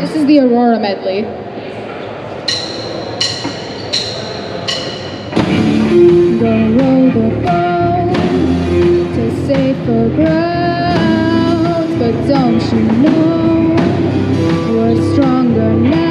This is the Aurora medley. The to safer ground, but don't you know we're stronger now?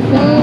Bye.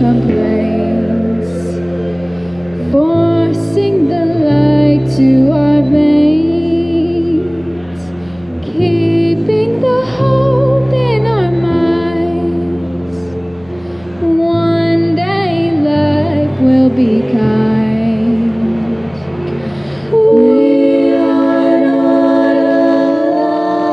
come.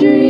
dream.